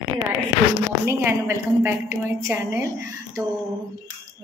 Guys, good morning and welcome back to my channel. তো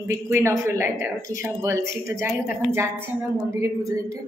big queen of your life দেখো কী সব বলছি। তো যাই হোক এখন যাচ্ছি আমরা মন্দিরে পুজো দিতে।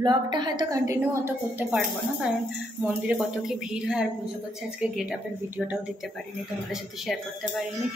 ব্লগটা হয়তো কন্টিনিউ অত করতে পারব না কারণ মন্দিরে কত কি ভিড় হয় আর পুজো করছে। আজকে গেট আপের ভিডিওটাও দিতে পারিনি তোমাদের সাথে শেয়ার করতে পারিনি।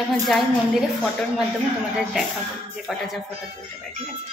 এখন যাই মন্দিরে ফটোর মাধ্যমে তোমাদের দেখাবো যে কটা যা ফটো তুলতে পারি ঠিক আছে?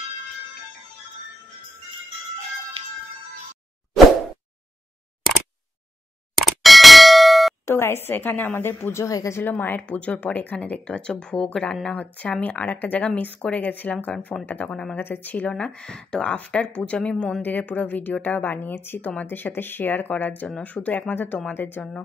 তো গাইস এখানে আমাদের পুজো হয়ে গেছিল, মায়ের পুজোর পর এখানে দেখতে পাচ্ছ ভোগ রান্না হচ্ছে। আমি আর একটা জায়গা মিস করে গেছিলাম, কারণ ফোনটা তখন আমার কাছে ছিল না। তো আফটার পুজো আমি মন্দিরে পুরো ভিডিওটা বানিয়েছি তোমাদের সাথে শেয়ার করার জন্য, শুধু একমাত্র তোমাদের জন্য।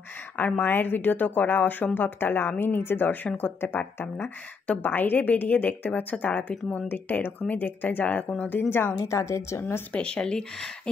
আর মায়ের ভিডিও তো করা অসম্ভব, তাহলে আমি নিজে দর্শন করতে পারতাম না। তো বাইরে বেরিয়ে দেখতে পাচ্ছ তারাপীঠ মন্দিরটা এরকমই দেখতে। হয় যারা কোনো দিন যাওনি তাদের জন্য স্পেশালি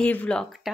এই ব্লগটা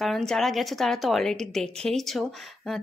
কারণ যারা গেছো তারা তো অলরেডি দেখেইছো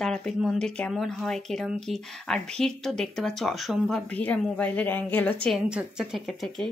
তারাপীঠ মন্দির কেমন হয়, কিরম কি। আর ভিড় তো দেখতে পাচ্ছ, অসম্ভব ভিড় আর মোবাইলের অ্যাঙ্গেলও চেঞ্জ হচ্ছে থেকে থেকেই।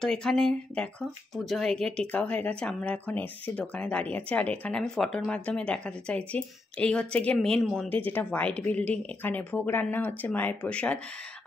তো এখানে দেখো, পুজো হয়ে গিয়ে টিকাও হয়ে গেছে, আমরা এখন এসছি, দোকানে দাঁড়িয়ে আছি। আর এখানে আমি ফটোর মাধ্যমে দেখাতে চাইছি, এই হচ্ছে গিয়ে মেন মন্দির যেটা হোয়াইট বিল্ডিং এখানে ভোগ রান্না হচ্ছে মায়ের প্রসাদ।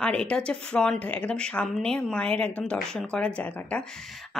আর এটা হচ্ছে ফ্রন্ট একদম সামনে মায়ের একদম দর্শন করার জায়গাটা।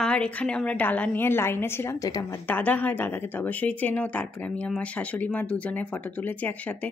আর এখানে আমরা ডালা নিয়ে লাইনে ছিলাম, তো এটা আমার দাদা হয়, দাদাকে তো অবশ্যই চেনো। তারপরে আমি আমার শাশুড়ি মা দুজনে ফটো তুলেছি একসাথে।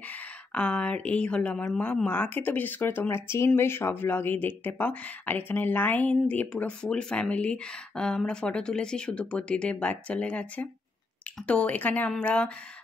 আর এই হলো আমার মা। মাকে তো বিশেষ করে তোমরা চিনবেই, সব ব্লগেই দেখতে পাও। আর এখানে লাইন দিয়ে পুরো ফুল ফ্যামিলি আমরা ফটো তুলেছি। শুধু পতিদেব বাদ চলে গেছে। তো এখানে আমরা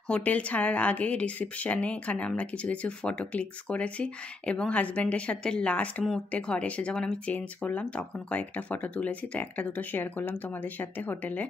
হোটেল ছাড়ার আগে রিসিপশানে এখানে আমরা কিছু কিছু ফটো ক্লিকস করেছি এবং হাজব্যান্ডের সাথে লাস্ট মুহূর্তে ঘরে এসে যখন আমি চেঞ্জ করলাম তখন কয়েকটা ফটো তুলেছি। তো একটা দুটো শেয়ার করলাম তোমাদের সাথে হোটেলে।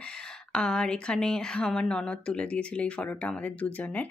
আর এখানে আমার ননদ তুলে দিয়েছিল এই ফটোটা আমাদের দুজনের।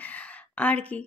আর কি?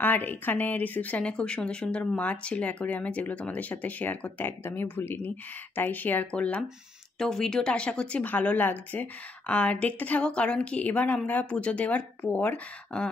আর এখানে রিসেপশানে খুব সুন্দর সুন্দর মাছ ছিল অ্যাকোরিয়ামে যেগুলো তোমাদের সাথে শেয়ার করতে একদমই ভুলিনি। তাই শেয়ার করলাম। তো ভিডিওটা আশা করছি ভালো লাগছে। আর দেখতে থাকো, কারণ কি এবার আমরা পুজো দেওয়ার পর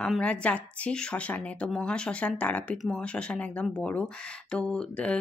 আমরা যাচ্ছি শ্মশানে। তো মহা শ্মশান, তারাপীঠ মহা শ্মশান একদম বড়। তো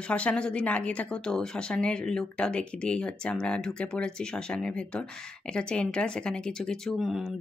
শ্মশানে যদি না গিয়ে থাকো, তো শ্মশানের লুকটাও দেখিয়ে দিয়েই হচ্ছে আমরা ঢুকে পড়েছি শ্মশানের ভেতর। এটা হচ্ছে এন্ট্রান্স এখানে কিছু কিছু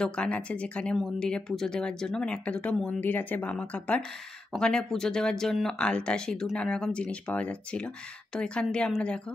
দোকান আছে যেখানে মন্দিরে পুজো দেওয়ার জন্য মানে একটা দুটো মন্দির আছে বামা খাপার। ওখানে পুজো দেওয়ার জন্য আলতা, সিঁদুর, নানা রকম জিনিস পাওয়া যাচ্ছিল। তো এখান দিয়ে আমরা দেখো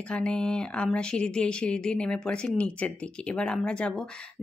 এখানে আমরা সিঁড়ি দিয়ে, এই সিঁড়ি দিয়ে নেমে পড়েছি নিচের দিকে। এবার আমরা যাব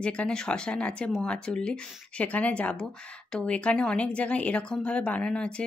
যেখানে শ্মশান আছে, মহাচুল্লি, সেখানে যাব। তো এখানে অনেক জায়গায় এরকমভাবে বানানো আছে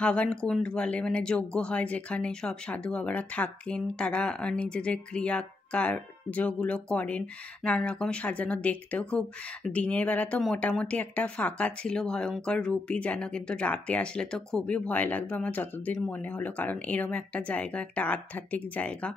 হাওয়ান কুণ্ড বলে মানে যজ্ঞ হয় যেখানে সব সাধু বাবারা থাকেন, তারা নিজেদের ক্রিয়া কার্যগুলো করেন। নানা রকম সাজানো দেখতেও খুব দিনের বেলা তো মোটামুটি একটা ফাঁকা ছিল, ভয়ঙ্কর রূপই যেন কিন্তু রাতে আসলে তো খুবই ভয় লাগবে আমার যতদিন মনে হলো, কারণ এরম একটা জায়গা, একটা আধ্যাত্মিক জায়গা।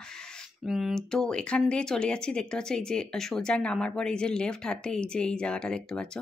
তো এখান দিয়ে চলে যাচ্ছি, দেখতে পাচ্ছ এই যে সোজা নামার পর এই যে লেফট হাতে এই যে এই জায়গাটা দেখতে পাচ্ছ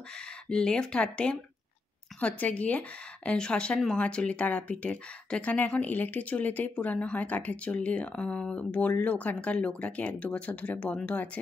লেফট হাতে হচ্ছে গিয়ে শ্মশান মহাচুল্লি তারাপীঠের। তো এখানে এখন ইলেকট্রিক চুল্লিতেই পুরানো হয়, কাঠের চুল্লি বলল ওখানকার লোকরা কি এক দু বছর ধরে বন্ধ আছে।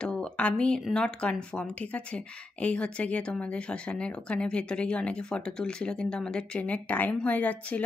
তো আমি নট কনফার্ম ঠিক আছে? এই হচ্ছে গিয়ে তোমাদের শ্মশানের, ওখানে ভেতরে গিয়ে অনেকে ফটো তুলছিল, কিন্তু আমাদের ট্রেনের টাইম হয়ে যাচ্ছিল।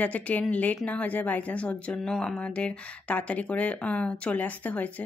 যাতে ট্রেন লেট না হয়ে যায় বাই চান্স ওর জন্য আমাদের তাড়াতাড়ি করে চলে আসতে হয়েছে।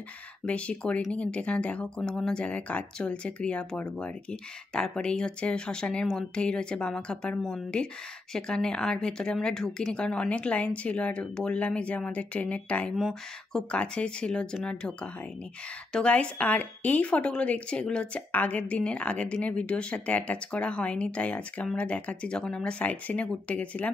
বেশি করিনি, কিন্তু এখানে দেখো কোনো কোনো জায়গায় কাজ চলছে, ক্রিয়া পর্ব আর কি। তারপরে এই হচ্ছে শ্মশানের মধ্যেই রয়েছে বামাখাপার মন্দির। সেখানে আর ভেতরে আমরা ঢুকিনি, কারণ অনেক লাইন ছিল। আর বললামই যে আমাদের ট্রেনের টাইমও খুব কাছেই ছিল, ওর জন্য আর ঢোকা হয়নি। তো গাইস আর এই ফটোগুলো দেখছি, এগুলো হচ্ছে আগের দিনের আগের দিনের ভিডিওর সাথে অ্যাটাচ করা হয়নি। তাই আজকে আমরা দেখাচ্ছি, যখন আমরা সাইড সিনে ঘুরতে গেছিলাম,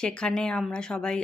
সেখানে আমরা সবাই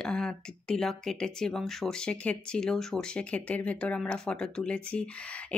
তিলক কেটেছি এবং সর্ষে ক্ষেত ছিল। সর্ষে ক্ষেতের ভেতর আমরা ফটো তুলেছি।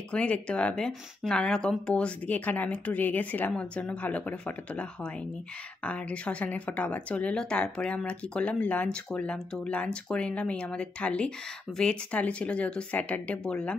এক্ষুনি দেখতে পাবে, নানা রকম পোজ দিয়ে এখানে আমি একটু রেগেছিলাম, ওর জন্য ভালো করে ফটো তোলা হয়নি। আর শ্মশানের ফটো আবার চলে এলো। তারপরে আমরা কি করলাম? লাঞ্চ করলাম। তো লাঞ্চ করে নিলাম এই আমাদের থালি। ভেজ থালি ছিল যেহেতু স্যাটারডে বললাম।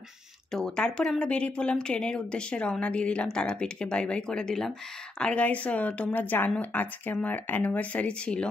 তো তারপর আমরা বেরিয়ে পড়লাম ট্রেনের উদ্দেশ্যে, রওনা দিয়ে দিলাম, তারাপীঠকে বাই বাই করে দিলাম। আর গাইস তোমরা জানো আজকে আমার অ্যানিভার্সারি ছিল,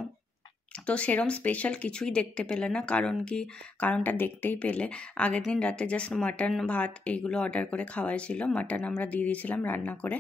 তো সেরম স্পেশাল কিছুই দেখতে পেলে না, কারণ কি, কারণটা দেখতেই পেলে। আগের দিন রাতে জাস্ট মাটন ভাত এইগুলো অর্ডার করে খাওয়াই ছিল মাটন আমরা দিয়ে দিয়েছিলাম রান্না করে।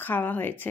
খাওয়া হয়েছে।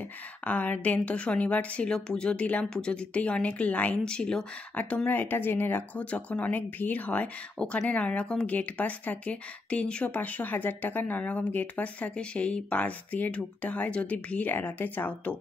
আর দেন তো শনিবার ছিল, পুজো দিলাম। পুজো দিতেই অনেক লাইন ছিল। আর তোমরা এটা জেনে রাখো, যখন অনেক ভিড় হয়, ওখানে নানা রকম গেট পাস থাকে। তিনশো, পাঁচশো, হাজার টাকার নানা রকম গেট পাস থাকে। সেই পাস দিয়ে ঢুকতে হয় যদি ভিড় এড়াতে চাও তো।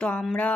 তো আমরা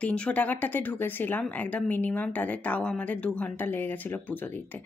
তিনশো টাকারটাতে ঢুকেছিলাম, একদম মিনিমাম মিনিমামটাতে তাও আমাদের দু ঘণ্টা লেগে গেছিল পুজো দিতে।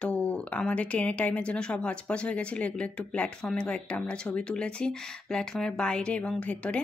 তো আমাদের ট্রেনের টাইমের জন্য সব হচপচ হয়ে গেছিল, এগুলো একটু প্ল্যাটফর্মে কয়েকটা আমরা ছবি তুলেছি। প্ল্যাটফর্মের বাইরে এবং ভেতরে।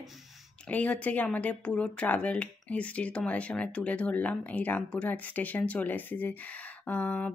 এই হচ্ছে কি আমাদের পুরো ট্রাভেল হিস্ট্রি তোমাদের সামনে তুলে ধরলাম। এই রামপুরহাট স্টেশন চলে এসেছি যে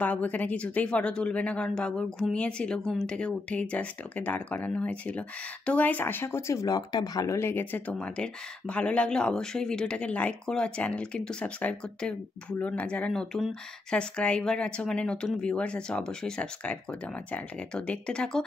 বাবু এখানে কিছুতেই ফটো তুলবে না, কারণ বাবুর ঘুমিয়েছিল, ঘুম থেকে উঠেই জাস্ট ওকে দাঁড় করানো হয়েছিল। তো গাইজ আশা করছি ব্লগটা ভালো লেগেছে তোমাদের। ভালো লাগলে অবশ্যই ভিডিওটাকে লাইক করো আর চ্যানেল কিন্তু সাবস্ক্রাইব করতে ভুলো না। যারা নতুন সাবস্ক্রাইবার আছো মানে নতুন ভিউয়ার্স আছে, অবশ্যই সাবস্ক্রাইব করে দাও আমার চ্যানেলটাকে তো দেখতে থাকো,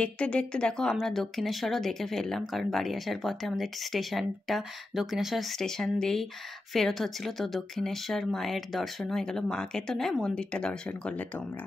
দেখতে দেখতে দেখো আমরা দক্ষিণেশ্বরও দেখে ফেললাম, কারণ বাড়ি আসার পথে আমাদের স্টেশনটা দক্ষিণেশ্বর স্টেশন দিয়েই ফেরত হচ্ছিল। তো দক্ষিণেশ্বর মায়ের দর্শন হয়ে গেল। মাকে তো নয় মন্দিরটা দর্শন করলে তোমরা।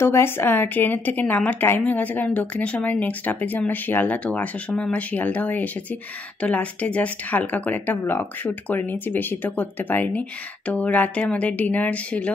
তো ব্যাস ট্রেনের থেকে নামার টাইম হয়ে গেছে কারণ দক্ষিণেশ্বর মানে নেক্সট স্টপেজে আমরা শিয়ালদা তো আসার সময় আমরা শিয়ালদা হয়ে এসেছি। তো লাস্টে জাস্ট হালকা করে একটা ব্লগ শ্যুট করে নিয়েছি বেশি তো করতে পারিনি। তো রাতে আমাদের ডিনার ছিল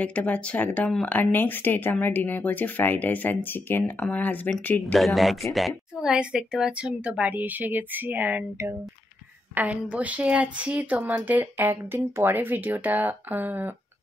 দেখতে পাচ্ছ একদম আর নেক্সট ডেতে আমরা ডিনার করেছি ফ্রাইড রাইস অ্যান্ড চিকেন আমার হাজব্যান্ড ট্রিট দিল আমাকে। তো গাইস দেখতে পাচ্ছ আমি তো বাড়ি এসে গেছি অ্যান্ড অ্যান্ড বসে আছি। তোমাদের একদিন পরে ভিডিওটা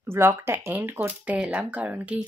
ব্লগটা এন্ড করতে এলাম। কারণ কি,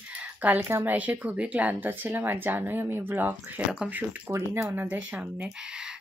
কালকে আমরা এসে খুবই ক্লান্ত ছিলাম। আর জানোই আমি ব্লগ সেরকম শ্যুট করি না ওনাদের সামনে।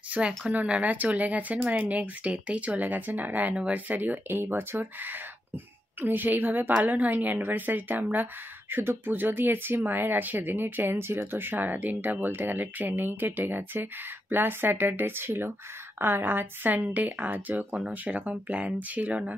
সো এখন ওনারা চলে গেছেন মানে নেক্সট ডেতেই চলে গেছেন। আর অ্যানিভার্সারিও এই বছর সেইভাবে পালন হয়নি। অ্যানিভার্সারিতে আমরা শুধু পুজো দিয়েছি মায়ের, আর সেদিনই ট্রেন ছিল। তো সারাদিনটা বলতে গেলে ট্রেনেই কেটে গেছে। প্লাস স্যাটারডে ছিল। আর আজ সানডে আজও কোনো সেরকম প্ল্যান ছিল না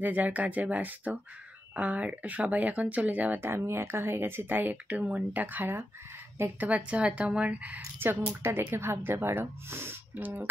যে যার কাজে ব্যস্ত। আর সবাই এখন চলে যাওয়াতে আমি একা হয়ে গেছি, তাই একটু মনটা খারাপ। দেখতে পাচ্ছ হয়তো আমার চোখ মুখটা দেখে ভাবতে পারো।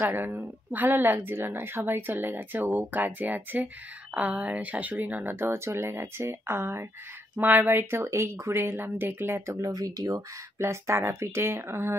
কারণ ভালো লাগছিল না, সবাই চলে গেছে, ও কাজে আছে আর শাশুড়ি ননদও চলে গেছে। আর মার বাড়িতেও এই ঘুরে এলাম, দেখলে এতগুলো ভিডিও, প্লাস তারাপীঠে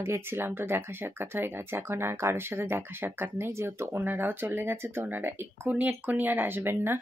গেছিলাম তো দেখা সাক্ষাৎ হয়ে গেছে। এখন আর কারোর সাথে দেখা সাক্ষাৎ নেই, যেহেতু ওনারাও চলে গেছে, তো ওনারা এক্ষুনি এক্ষুনি আর আসবেন না।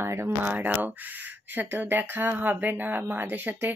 আর মারাও সাথেও দেখা হবে না। মাদের সাথে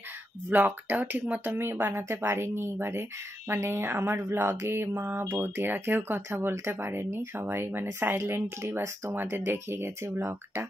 ব্লগটাও ঠিক মতো আমি বানাতে পারিনি এবারে। মানে আমার ব্লগে মা বৌদিরা কেউ কথা বলতে পারেনি। সবাই মানে সাইলেন্টলি বাস তোমাদের দেখিয়ে গেছে ব্লগটা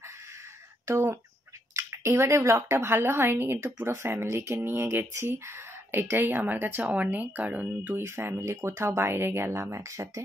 তো এবারে ব্লগটা ভালো হয়নি, কিন্তু পুরো ফ্যামিলিকে নিয়ে গেছি। এটাই আমার কাছে অনেক, কারণ দুই ফ্যামিলি কোথাও বাইরে গেলাম একসাথে।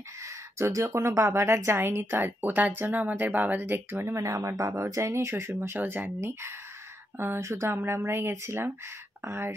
যদিও কোনো বাবারা যায়নি তার, ও তার জন্য আমাদের বাবাদের দেখতে পারি মানে আমার বাবাও যায়নি শ্বশুরমশাও যাননি। শুধু আমরা আমরাই গেছিলাম। আর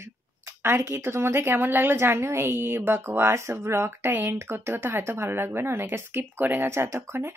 আর কি, তো তোমাদের কেমন লাগল জানিও এই বকওয়াস ব্লগটা এন্ড করতে করতে হয়তো ভালো লাগবে না, অনেকে স্কিপ করে গেছে এতক্ষণে।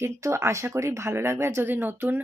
কিন্তু আশা করি ভালো লাগবে, আর যদি নতুন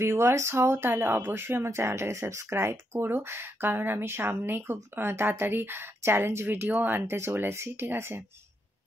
ভিউয়ার্স হও তাহলে অবশ্যই আমার চ্যানেলটাকে সাবস্ক্রাইব করো, কারণ আমি সামনেই খুব তাড়াতাড়ি চ্যালেঞ্জ ভিডিও আনতে চলেছি, ঠিক আছে?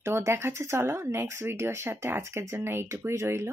তো দেখাচ্ছে চলো নেক্সট ভিডিওর সাথে আজকের জন্য এইটুকুই রইল।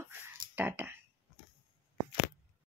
টাটা।